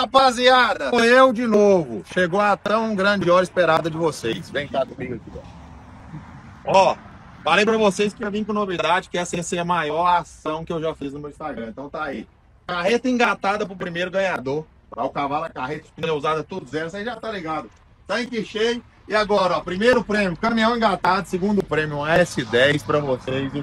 rapaziada, sou eu de novo. Chegou a tão grande hora esperada de vocês. Vem cá comigo aqui, ó. Ó, falei pra vocês que eu vim com novidade, que essa ia ser a maior ação que eu já fiz no meu Instagram. Então tá aí. Carreta engatada pro primeiro ganhador. Pra o cavalo, a carreta, pneu usada, tudo zero. Você já tá ligado. Tanque cheio. E agora, ó, primeiro prêmio, caminhão engatado, segundo prêmio, um S10 pra vocês. E o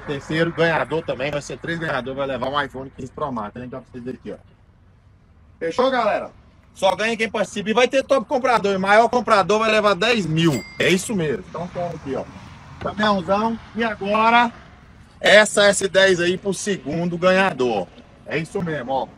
terceiro ganhador também, vai ser três ganhadores, vai levar um iPhone 15 Pro Max. A gente vai precisar aqui, ó. Fechou, galera? Só ganha quem participa. E vai ter top comprador. O maior comprador vai levar 10 mil. É isso mesmo. Então toma aqui, ó. Caminhãozão. E agora, essa S10 aí pro segundo ganhador. É isso mesmo, ó.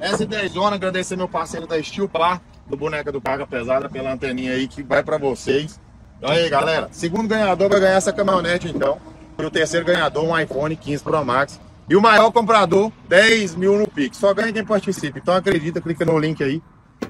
S10 Zona, agradecer meu parceiro da Steel Par do Boneca do Carga Pesada pela anteninha aí que vai para vocês. Então aí, galera, segundo ganhador vai ganhar essa caminhonete então. E o terceiro ganhador, um iPhone 15 Pro Max. E o maior comprador, 10 mil no Pix. Só ganha quem participa. Então acredita, clica no link aí.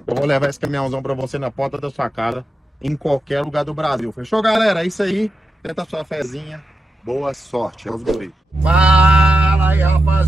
Eu vou levar esse caminhãozão para você na porta da sua casa, em qualquer lugar do Brasil. Fechou, galera? É isso aí. Tenta a sua fezinha. Boa sorte. Aos dois. Fala aí, rapaziada.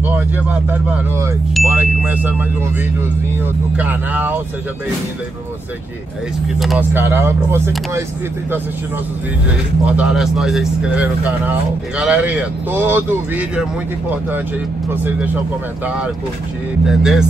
Bom dia, boa tarde, boa noite. Bora aqui começando mais um videozinho do canal. Seja bem-vindo aí pra você que é inscrito no nosso canal. E pra você que não é inscrito e tá assistindo nossos vídeos aí, fortalece nós aí se inscrever no canal. E galerinha, todo vídeo é muito importante aí pra vocês deixar um comentário, curtir, entendeu?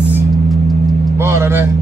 Bora, né?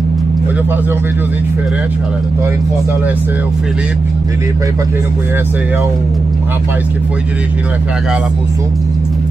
Hoje eu vou fazer um videozinho diferente, galera. Tô indo fortalecer o Felipe. Felipe aí, pra quem não conhece, aí é um rapaz que foi dirigindo o FH lá pro sul.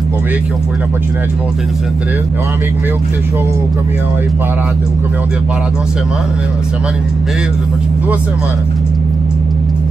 Comigo, que eu fui na patinete e voltei no centreiro. É um amigo meu que deixou o caminhão aí parado, o caminhão dele parado uma semana, né? Uma semana e meia, tipo duas semanas.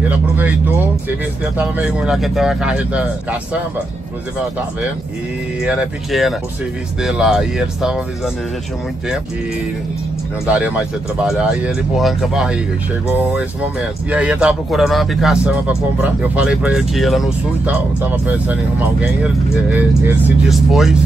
Ele aproveitou, o serviço dele tava meio ruim lá, que tem uma carreta caçamba, inclusive ela tá vendo, e ela é pequena, o serviço dele lá, e eles estavam avisando ele já tinha muito tempo, que não daria mais pra trabalhar e ele arranca a barriga. E chegou esse momento. E aí ele tava procurando uma bicação pra comprar. Eu falei pra ele que ia no sul e tal. Eu tava pensando em arrumar alguém. Ele, ele, ele se dispôs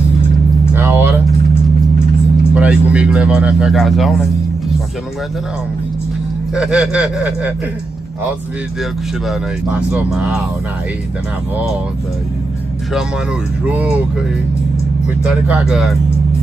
na hora pra ir comigo levando FHzão, né? Só que eu não aguento não. Olha os vídeos dele cochilando aí. Passou mal na ida, na volta, chamando o Juca e muito cagando.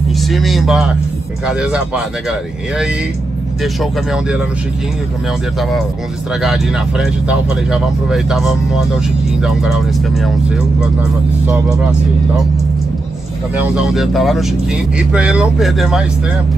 Em cima e embaixo. Brincadeira à parte, né, galerinha? E aí, deixou o caminhão dele lá no Chiquinho, o caminhão dele tava com uns estragadinhos na frente e tal. Falei, já vamos aproveitar, vamos mandar o Chiquinho dar um grau nesse caminhão seu, quando nós sobra pra cima. Então, o caminhãozão dele tá lá no Chiquinho. E pra ele não perder mais tempo,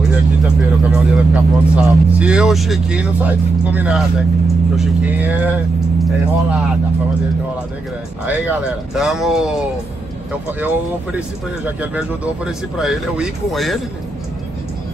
hoje é quinta-feira, o caminhão dele vai ficar pronto sábado. Se eu, o Chiquinho, não sai combinado, né? Porque o Chiquinho é, é enrolado, a forma dele de enrolado é grande. Aí, galera, tamo eu, eu ofereci pra ele, já que ele me ajudou, ofereci pra ele, eu ir com ele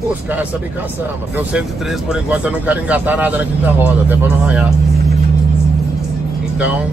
buscar essa bicaçamba. Meu 113, por enquanto, eu não quero engatar nada na quinta roda, até pra não arranhar. Então,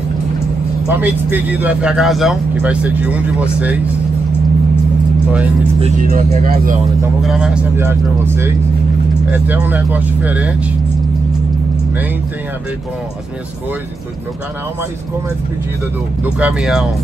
pra me despedir do FHzão, que vai ser de um de vocês, tô indo me despedir do FHzão, né? Então vou gravar essa viagem pra vocês. É até um negócio diferente, nem tem a ver com as minhas coisas, tudo do meu canal, mas como é despedida do, do caminhão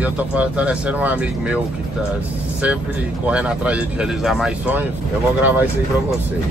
e eu tô fortalecendo um amigo meu que tá sempre correndo atrás de realizar mais sonhos. Eu vou gravar isso aí pra vocês.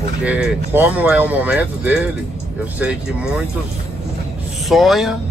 Porque como é o momento dele, eu sei que muitos sonham,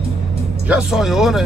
já sonhou, né?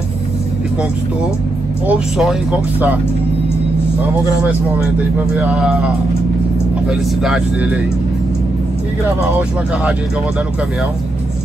E conquistou, ou sonham em conquistar. Então eu vou gravar esse momento aí pra ver a, a felicidade dele aí. E gravar a última carradinha que eu vou dar no caminhão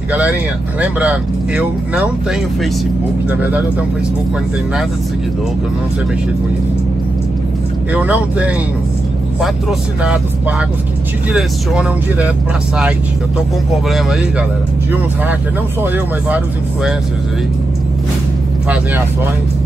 galerinha, lembrando, eu não tenho Facebook, na verdade eu tenho um Facebook, mas não tem nada de seguidor, que eu não sei mexer com isso. Eu não tenho patrocinados pagos que te direcionam direto para site. Eu tô com um problema aí, galera, de uns hackers, não só eu, mas vários influencers aí, fazem ações.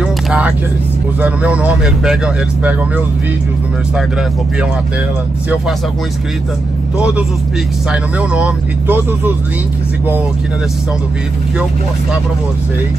De uns hackers usando meu nome, eles pegam, eles pegam meus vídeos no meu Instagram, copiam a tela. Se eu faço alguma escrita, todos os pics saem no meu nome e todos os links, igual aqui na descrição do vídeo, que eu postar para vocês,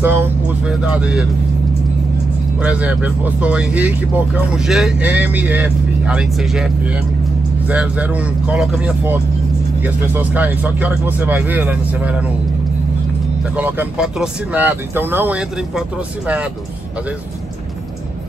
são os verdadeiros. Por exemplo, ele postou Henrique Bocão GMF, além de ser GFM 001, coloca minha foto. E as pessoas caem. Só que a hora que você vai ver, lá, você vai lá no. Tá colocando patrocinado. Então não entre em patrocinados. Às vezes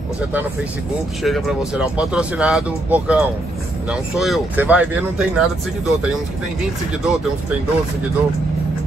você tá no Facebook, chega pra você lá, um patrocinado Bocão. Não sou eu. Você vai ver, não tem nada de seguidor. Tem uns que tem 20 seguidores, tem uns que tem 12 seguidores.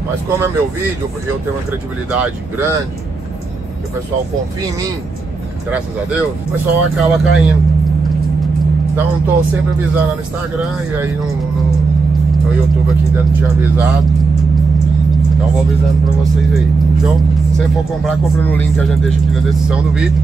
Mas como é meu vídeo, porque eu tenho uma credibilidade grande, que o pessoal confia em mim, graças a Deus, o pessoal acaba caindo. Então tô sempre avisando no Instagram e aí no, no, no YouTube aqui não tinha avisado. Então vou avisando pra vocês aí. Show? Se for comprar, compra no link que a gente deixa aqui na descrição do vídeo.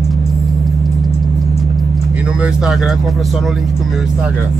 E no meu Instagram, compra só no link do meu Instagram.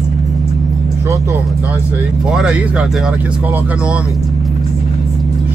Show, turma? Então é isso aí. Fora isso, cara, tem hora que eles colocam nome.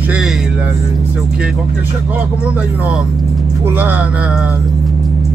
Sheila, não sei o que. Qualquer coisa, coloca o mundo aí de nome. Fulana,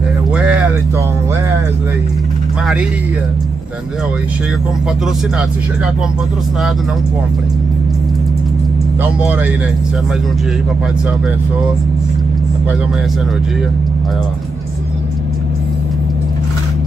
é, Wellington, Wesley, Maria, entendeu? E chega como patrocinado. Se chegar como patrocinado, não comprem. Então bora aí, né? Sendo mais um dia aí, Papai do Céu abençoe. Tá quase amanhecendo o dia. Aí, ó.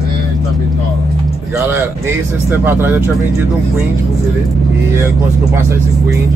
Eita, bitola. Galera, esse, esse tempo atrás eu tinha vendido um Quint pro Felipe e ele conseguiu passar esse Quint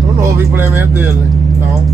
no novo implemento dele, né? Então,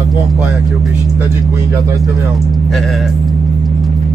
acompanha aqui o bichinho tá de Quint atrás do caminhão. É,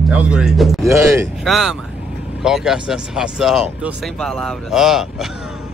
é os guri. E aí, Chama! qual que é a sensação? Tô sem palavras. Ah,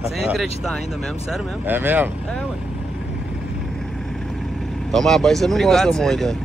Sem acreditar ainda mesmo, sério mesmo. é mesmo? É, ué. Tomar banho você não Obrigado, gosta muito, né?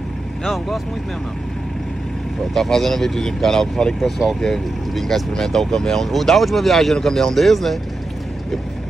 Não, gosto muito mesmo, não. Eu tava fazendo um videozinho pro canal que eu falei que o pessoal quer vir cá experimentar o caminhão. O da última viagem no caminhão deles, né?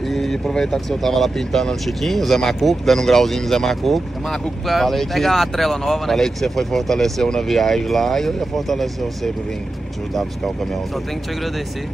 E, e aproveitar que o senhor tava lá pintando no Chiquinho, o Zé Macuco, dando um grauzinho no Zé Macuco. É macuco pra Falei pegar que- uma trela nova, né? Falei que você foi fortalecer na viagem lá e eu ia fortalecer você pra vir te ajudar a buscar o caminhão. Só tenho que te agradecer.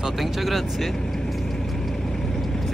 Só tenho que te agradecer.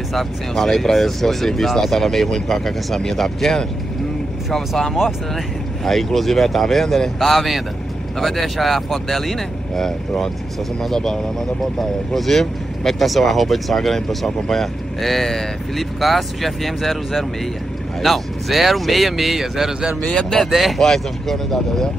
Você sabe que sem eu falei sei, pra ele que não serviço lá tava meio ruim porque a caçaminha tava pequena. Hum, Chove só a amostra, né? Aí inclusive ela tá à venda, né? Tá à venda. Nós vai deixar a foto dela aí, né? É, pronto. Só você manda bala, nós manda botar ela. Inclusive, como é que tá seu arroba de Instagram aí pro pessoal acompanhar? É. Felipe Castro, GFM 006. Aí Não, sim. 066. 006 é Dedé. Uai, tá ficando ainda, entendeu?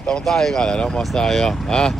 Então tá aí, galera. Vamos mostrar aí, ó. Ah,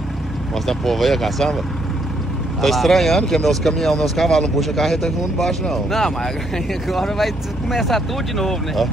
mostra pro povo aí a caçamba. Tô lá. estranhando que meus caminhão, meus cavalos não puxam carreta em fundo baixo, não. Não, mas agora vai começar tudo de novo, né? Ó,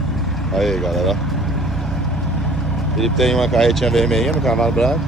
aí, galera. ó. Ele tem uma carretinha vermelhinha no cavalo branco.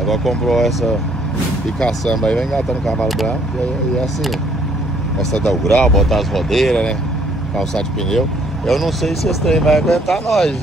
Agora comprou essa de caçamba aí, vai engatando o cavalo branco. E, aí- é assim. Essa dá o grau, botar as rodeiras, né? Calçar de pneu. Eu não sei se esse trem vai aguentar nós.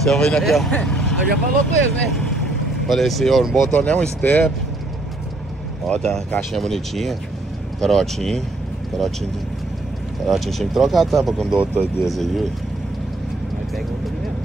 Se eu venho aqui, ó. Eu já falou com eles, né? Falei assim, ó, não botou nem um step. Ó, tá uma caixinha bonitinha. Carotinho. Carotinho. Carotinho tinha que trocar a tampa com o outro desse aí, ué. Mas pega outro mesmo.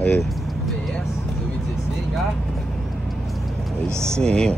Aí. PS, 2016 já. Aí sim, ó.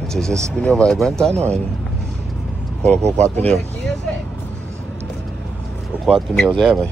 Não sei se esse pneu vai aguentar não, hein? Colocou quatro pneus. Zé. O quatro pneus é, velho.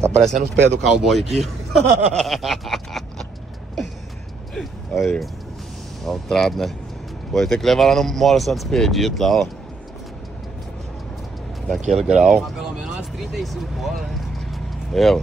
Tá parecendo os pés do cowboy aqui. Aí, ó. Ó o trato, né? Vou ter que levar lá no Mora Santos Expedito lá, ó. Daquele grau. Mas pelo menos umas 35 bolas, né? Eu.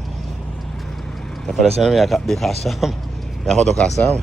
Tá parecendo minha ca- de caçamba. Minha rodocaçamba.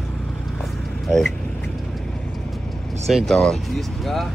Aí. Isso então, ó. Disco já.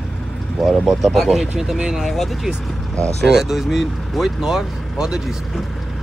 Bora botar pra A correr. corretinha também lá é roda disco. Ah, Ela sua? é 2008, 9, roda disco.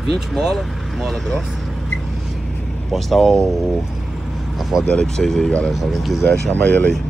20 mola, mola grossa. postar o, a foto dela aí pra vocês aí, galera. Se alguém quiser, chama ele aí.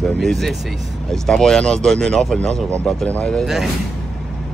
2016. 2016. Aí você tava olhando umas 2009, eu falei, não, você vai comprar um trem mais velho, É. não.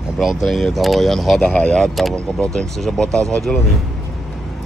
Comprar um trem, eu tava olhando roda raiada, tava vamos comprar um trem pra você já botar as rodas de alumínio.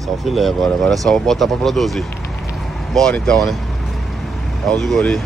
Só o filé agora, agora é só botar pra produzir. Bora então, né? É os guri.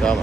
Chama.